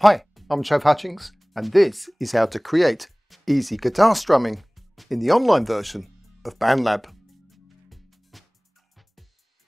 Hi, I'm Trev Hutchings, and this is how to create easy guitar strumming in the online version of BandLab.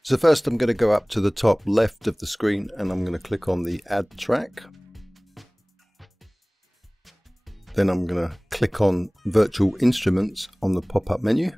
So first I'm going to go up to the top left of the screen and I'm going to click on the add track. Then I'm going to click on virtual instruments on the pop-up menu.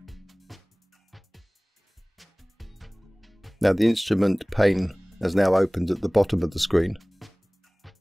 Now the instrument pane has now opened at the bottom of the screen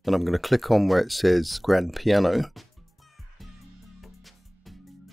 and I'm going to click on where it says grand piano.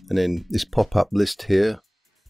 And then this pop-up list here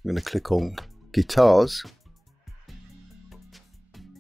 I'm going to click on guitars.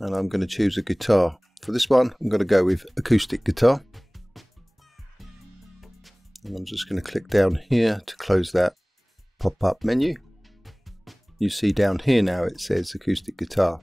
And I'm going to choose a guitar. For this one I'm going to go with acoustic guitar. And I'm just going to click down here to close that pop-up menu. You see down here now it says acoustic guitar.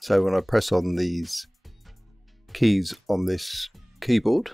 So when I press on these keys on this keyboard,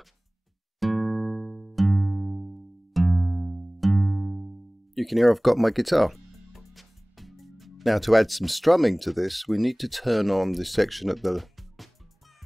you can hear I've got my guitar. Now to add some strumming to this, we need to turn on the section at the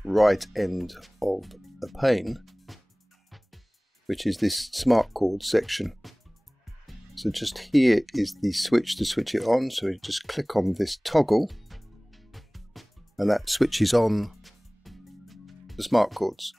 right end of the pane, which is this smart chord section. So just here is the switch to switch it on. So we just click on this toggle and that switches on the smart chords.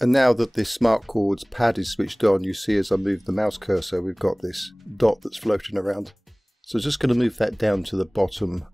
And now that this smart chords pad is switched on, you see as I move the mouse cursor, we've got this dot that's floating around. So just going to move that down to the bottom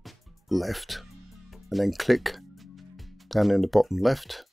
left and then click down in the bottom left.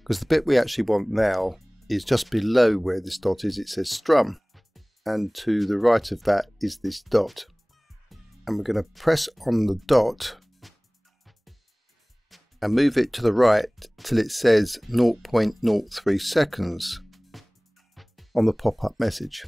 Because the bit we actually want now is just below where this dot is, it says strum. And to the right of that is this dot. And we're going to press on the dot and move it to the right till it says 0.03 seconds on the pop-up message.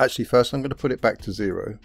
Actually first I'm going to put it back to zero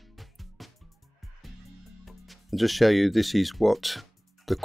and just show you this is what the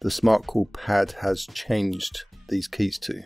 the smart chord pad has changed these keys to.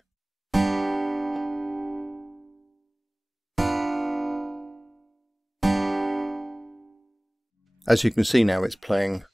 As you can see now it's playing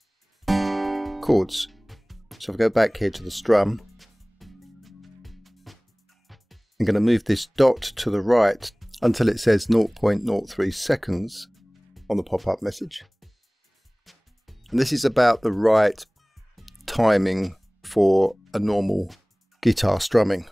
chords. So if I go back here to the strum, I'm going to move this dot to the right until it says 0.03 seconds on the pop-up message. And this is about the right timing for a normal guitar strumming.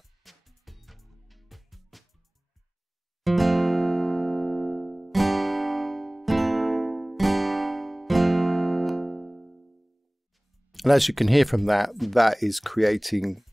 And as you can hear from that, that is creating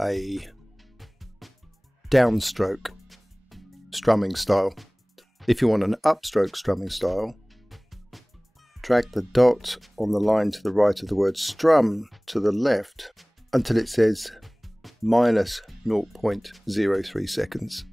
a downstroke strumming style. If you want an upstroke strumming style, drag the dot on the line to the right of the word strum to the left until it says minus 0.03 seconds.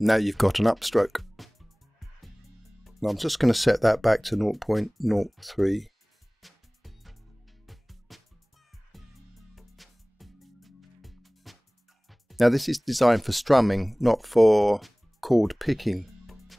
Now you've got an upstroke. Now I'm just going to set that back to 0.03. Now this is designed for strumming, not for chord picking.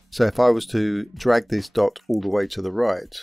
So if I was to drag this dot all the way to the right,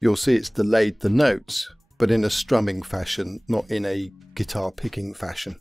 you'll see it's delayed the notes but in a strumming fashion, not in a guitar picking fashion.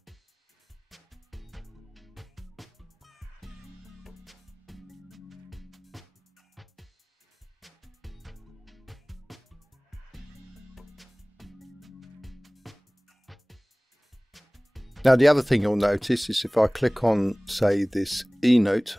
Now the other thing you'll notice is if I click on say this E note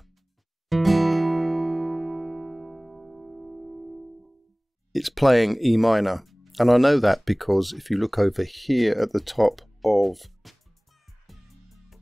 it's playing E minor and I know that because if you look over here at the top of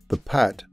the pad,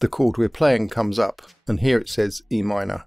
the chord we're playing comes up and here it says E minor.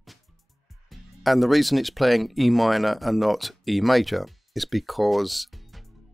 And the reason it's playing E minor and not E major is because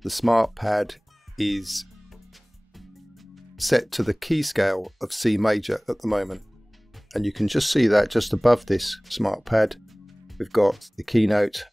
the smart pad is set to the key scale of C major at the moment. And you can just see that just above this smart pad, we've got the key note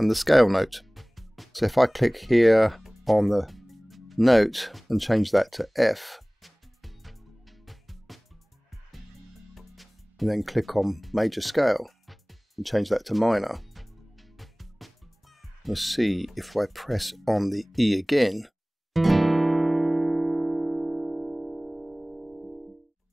and the scale note. So if I click here on the note and change that to F, and then click on major scale and change that to minor, we'll see if I press on the E again,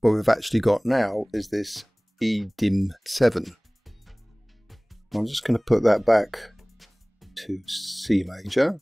what we've actually got now is this E dim 7. I'm just going to put that back to C major.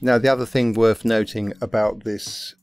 Now the other thing worth noting about this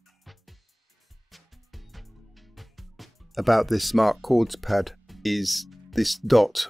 about this smart chords pad is this dot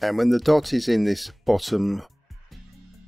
and when the dot is in this bottom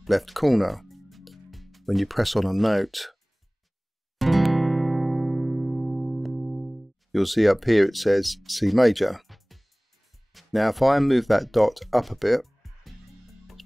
left corner when you press on a note you'll see up here it says C major now if I move that dot up a bit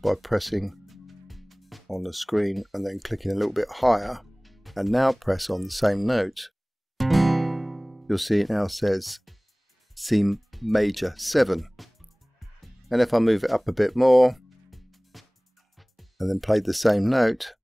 by pressing on the screen and then clicking a little bit higher and now press on the same note you'll see it now says C major 7 and if I move it up a bit more and then play the same note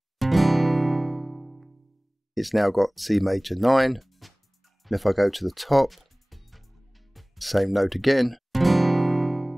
it's now got C major 9 and if I go to the top same note again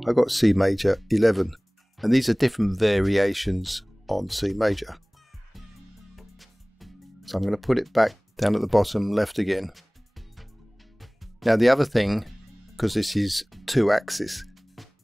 I got C major 11 and these are different variations on C major. So I'm going to put it back down at the bottom left again. Now the other thing, because this is two axis,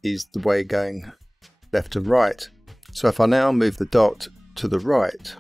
is the way going left and right. So if I now move the dot to the right,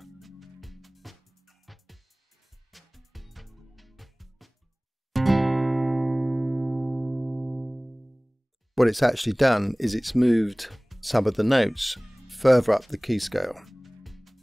what it's actually done is it's moved some of the notes further up the key scale.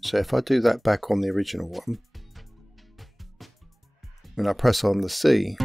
So if I do that back on the original one, when I press on the C,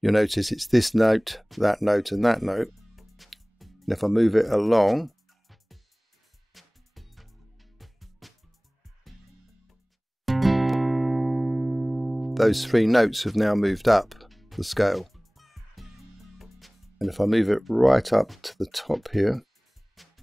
you'll notice it's this note, that note and that note. And if I move it along, those three notes have now moved up the scale. And if I move it right up to the top here,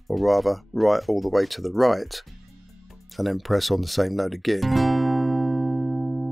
or rather right all the way to the right, and then press on the same note again,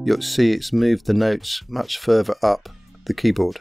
you'll see it's moved the notes much further up the keyboard.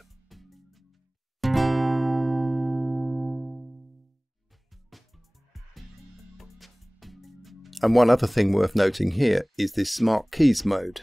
And one other thing worth noting here is this Smart Keys mode.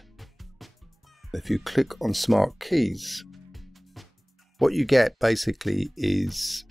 If you click on Smart Keys, what you get basically is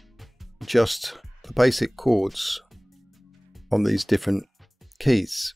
just the basic chords on these different keys.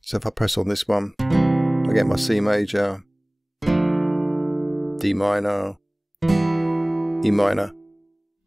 So if I press on this one, I get my C major, D minor, E minor.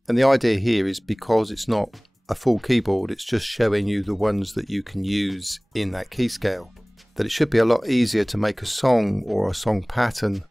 And the idea here is because it's not a full keyboard, it's just showing you the ones that you can use in that key scale. That it should be a lot easier to make a song or a song pattern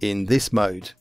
in this mode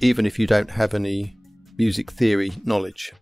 even if you don't have any music theory knowledge.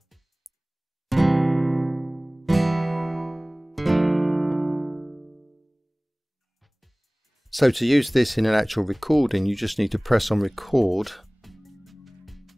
So to use this in an actual recording, you just need to press on record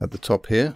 at the top here,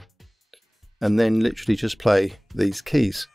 and then literally just play these keys.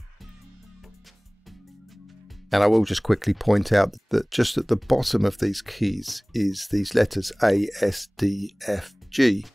And I will just quickly point out that just at the bottom of these keys is these letters A, S, D, F, G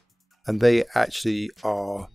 and they actually are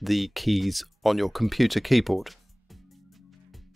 the keys on your computer keyboard.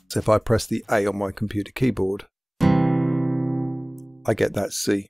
So if I press the A on my computer keyboard, I get that C.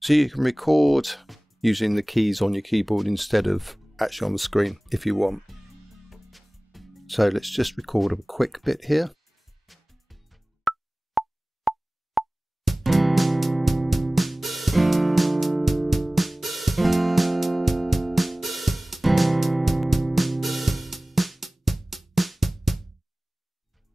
So you can record using the keys on your keyboard instead of actually on the screen if you want. So let's just record a quick bit here.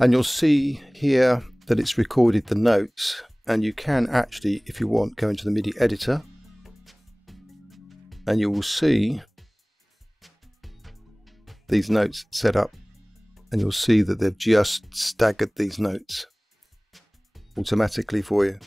And you'll see here that it's recorded the notes and you can actually if you want go into the MIDI editor and you will see these notes set up and you'll see that they've just staggered these notes automatically for you.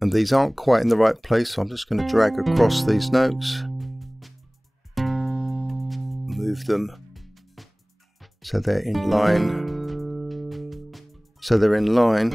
And these aren't quite in the right place so I'm just going to drag across these notes move them so they're in line. So they're in line.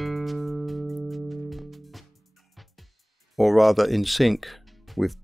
Or rather in sync with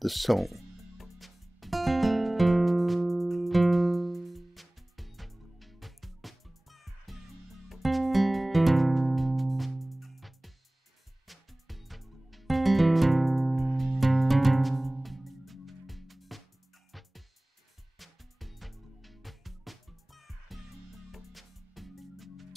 the song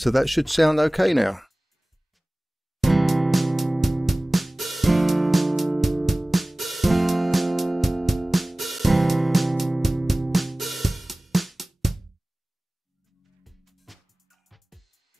So that should sound okay now.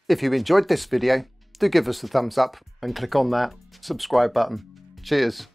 If you enjoyed this video, do give us a thumbs up and click on that subscribe button. Cheers.